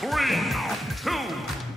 Three, two.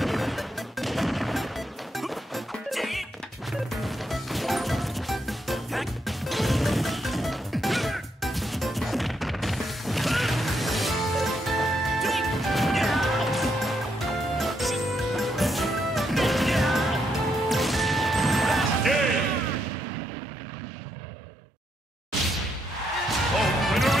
Winner